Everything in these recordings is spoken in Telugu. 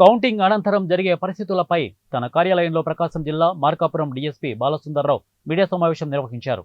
కౌంటింగ్ అనంతరం జరిగే పరిస్థితులపై తన కార్యాలయంలో ప్రకాశం జిల్లా మార్కాపురం డీఎస్పీ బాలసుందర్రావు మీడియా సమావేశం నిర్వహించారు.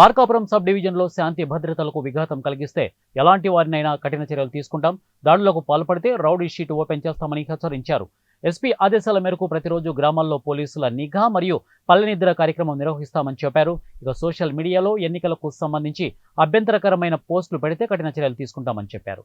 మార్కాపురం సబ్ డివిజన్లో శాంతి భద్రతలకు విఘాతం కలిగిస్తే ఎలాంటి వారినైనా కఠిన చర్యలు తీసుకుంటాం. దాడులకు పాల్పడితే రౌడీ షీట్ ఓపెన్ చేస్తామని హెచ్చరించారు. ఎస్పీ ఆదేశాల మేరకు ప్రతిరోజు గ్రామాల్లో పోలీసుల నిఘా మరియు పల్లెనిద్ర కార్యక్రమం నిర్వహిస్తామని చెప్పారు. ఇక సోషల్ మీడియాలో ఎన్నికలకు సంబంధించి అభ్యంతరకరమైన పోస్టులు పెడితే కఠిన చర్యలు తీసుకుంటామని చెప్పారు.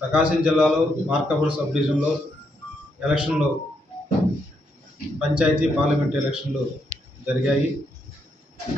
ప్రకాశం జిల్లాలో మార్కాపూర్ సబ్ డివిజన్లో ఎలక్షన్లు పంచాయతీ పార్లమెంట్ ఎలక్షన్లు జరిగాయి.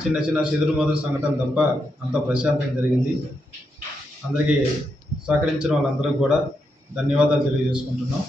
చిన్న చిన్న చెదురుమదురు సంఘటన తప్ప అంత ప్రశాంతంగా జరిగింది. అందరికీ సహకరించిన వాళ్ళందరూ కూడా ధన్యవాదాలు తెలియజేసుకుంటున్నాం.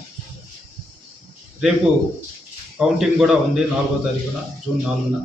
రేపు కౌంటింగ్ కూడా ఉంది నాలుగో తారీఖున జూన్ నాలుగున.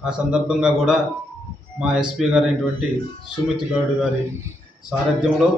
ఆ సందర్భంగా కూడా మా ఎస్పీ గారైనటువంటి సుమిత్ గౌడ్ గారి సారథ్యంలో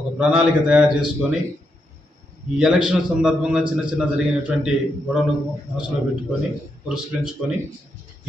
ఒక ప్రణాళిక తయారు చేసుకొని ఈ ఎలక్షన్ సందర్భంగా చిన్న చిన్న జరిగినటువంటి గొడవను మనసులో పెట్టుకొని పురస్కరించుకొని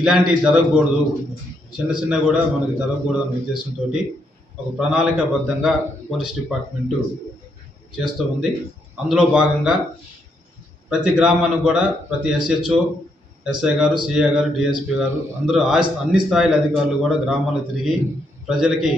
ఇలాంటివి జరగకూడదు. చిన్న చిన్న కూడా మనకి జరగకూడదు అనే ఉద్దేశంతో ఒక ప్రణాళికాబద్ధంగా పోలీస్ డిపార్ట్మెంటు చేస్తూ ఉంది. అందులో భాగంగా ప్రతి గ్రామానికి కూడా ప్రతి ఎస్హెచ్ఓ ఎస్ఐ గారు సిఐ గారు డిఎస్పీ గారు అందరూ ఆ అన్ని స్థాయిల అధికారులు కూడా గ్రామాలు తిరిగి ప్రజలకి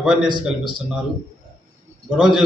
అవేర్నెస్ కల్పిస్తున్నారు. గొడవలు చేసు